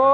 ఓ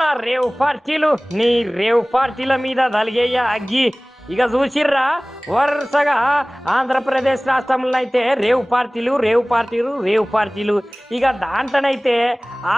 నా రేవు పార్టీలు నీ రేవు పార్టీల మీద తలిగేయ అగ్గి. ఇక చూసిర్రా వరుసగా ఆంధ్రప్రదేశ్ రాష్ట్రంలో అయితే రేవు పార్టీలు రేవు పార్టీలు రేవు పార్టీలు. ఇక దాంట్లోనైతే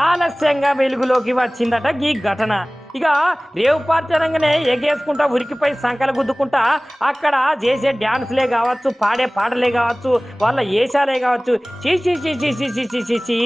ఆలస్యంగా వెలుగులోకి వచ్చిందట ఈ ఘటన. ఇక రేవు పార్చనంగానే ఎగేసుకుంటా ఉరికిపై సంకల గుద్దుకుంటా అక్కడ చేసే డ్యాన్స్లే కావచ్చు పాడే పాటలే కావచ్చు వాళ్ళ ఏషాలే కావచ్చు చీచి చీచి చీచి చీచి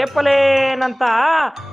చెప్పలేనంత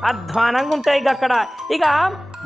అధ్వానంగా ఉంటాయి ఇక అక్కడ. ఇక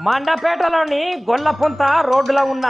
మండపేటలోని గొల్లపుంత రోడ్డులో ఉన్న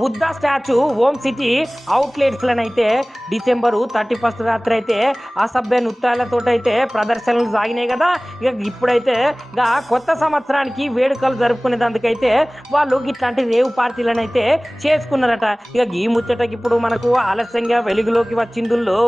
బుద్ధ స్టాచ్యూ హోమ్ సిటీ అవుట్లెట్స్లనైతే డిసెంబరు థర్టీ ఫస్ట్ రాత్రి అయితే అసభ్య నృత్యాలతో అయితే ప్రదర్శనలు సాగినాయి కదా. ఇక ఇప్పుడైతే ఇక కొత్త సంవత్సరానికి వేడుకలు జరుపుకునేందుకైతే వాళ్ళు ఇట్లాంటి రేవు పార్టీలను అయితే చేసుకున్నారట. ఇక ఈ ముచ్చటకి ఇప్పుడు మనకు ఆలస్యంగా వెలుగులోకి వచ్చిందుల్లో.